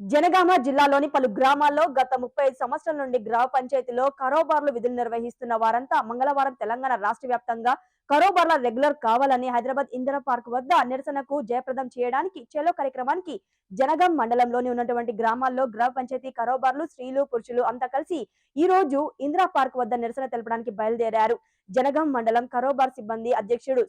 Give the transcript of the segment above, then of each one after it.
జనగామ జిల్లాలోని పలు గ్రామాల్లో గత ముప్పై ఐదు సంవత్సరాల నుండి గ్రామ పంచాయతీలో కరోబార్లు విధులు నిర్వహిస్తున్న వారంతా మంగళవారం తెలంగాణ రాష్ట్ర వ్యాప్తంగా కరోబార్ల రెగ్యులర్ కావాలని హైదరాబాద్ ఇందిరా పార్క్ వద్ద నిరసనకు జయప్రదం చేయడానికి చెలో కార్యక్రమానికి జనగం మండలంలోని ఉన్నటువంటి గ్రామాల్లో గ్రామ పంచాయతీ కరోబార్లు స్త్రీలు పురుషులు అంతా కలిసి ఈ రోజు ఇందిరా పార్క్ వద్ద నిరసన తెలపడానికి బయలుదేరారు. జనగం మండలం కరోబార్ సిబ్బంది అధ్యక్షుడు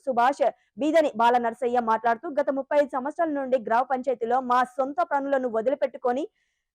సుభాష్ బీదని బాల నర్సయ్య మాట్లాడుతూ గత ముప్పై సంవత్సరాల నుండి గ్రామ పంచాయతీలో మా సొంత పనులను వదిలిపెట్టుకొని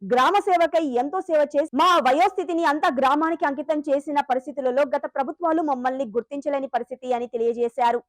గ్రామ సేవకై ఎంతో సేవ చేసి మా వయోస్థితిని అంతా గ్రామానికి అంకితం చేసిన పరిస్థితులలో గత ప్రభుత్వాలు మమ్మల్ని గుర్తించలేని పరిస్థితి అని తెలియజేశారు.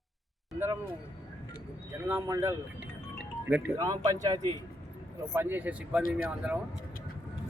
గ్రామ పంచాయతీలో పనిచేసే సిబ్బంది మేమందరం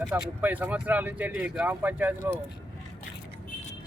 గత ముప్పై సంవత్సరాల నుంచి వెళ్ళి గ్రామ పంచాయతీలో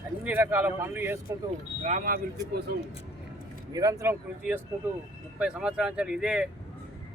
అన్ని రకాల పనులు చేసుకుంటూ గ్రామాభివృద్ధి కోసం నిరంతరం కృషి చేసుకుంటూ ముప్పై సంవత్సరాల నుంచి ఇదే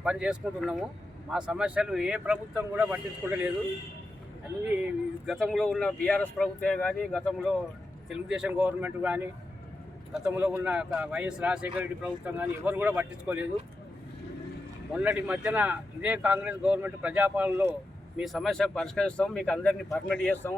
పని చేసుకుంటున్నాము. మా సమస్యలు ఏ ప్రభుత్వం కూడా పట్టించుకోలేదు. అన్ని గతంలో ఉన్న బీఆర్ఎస్ ప్రభుత్వమే కానీ గతంలో తెలుగుదేశం గవర్నమెంట్ కానీ గతంలో ఉన్న వైఎస్ రాజశేఖర రెడ్డి ప్రభుత్వం కానీ ఎవరు కూడా పట్టించుకోలేదు. మొన్నటి మధ్యన ఇదే కాంగ్రెస్ గవర్నమెంట్ ప్రజాపాలనలో మీ సమస్య పరిష్కరిస్తాం మీకు అందరినీ పర్మిట్ చేస్తాం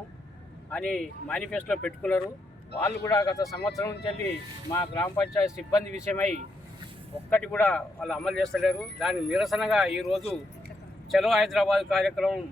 అని మేనిఫెస్టోలో పెట్టుకున్నారు. వాళ్ళు కూడా గత సంవత్సరం నుంచి వెళ్ళి మా గ్రామ పంచాయతీ సిబ్బంది విషయమై ఒక్కటి కూడా వాళ్ళు అమలు చేస్తలేరు. దాని నిరసనగా ఈరోజు చలో హైదరాబాద్ కార్యక్రమం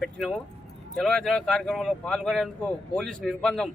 పెట్టినాము. చలో హైదరాబాద్ కార్యక్రమంలో పాల్గొనేందుకు పోలీస్ నిర్బంధం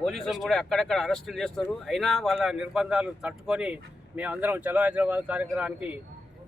పోలీసులు కూడా అక్కడక్కడ అరెస్టులు చేస్తారు. అయినా వాళ్ళ నిర్బంధాలు తట్టుకొని మేమందరం చలో హైదరాబాద్ కార్యక్రమానికి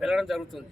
వెళ్ళడం జరుగుతుంది.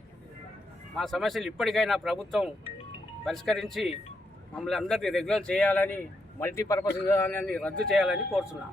మా సమస్యలు ఇప్పటికైనా ప్రభుత్వం పరిష్కరించి మమ్మల్ని అందరినీ రెగ్యులర్ చేయాలని మల్టీపర్పస్ విధానాన్ని రద్దు చేయాలని కోరుతున్నాం.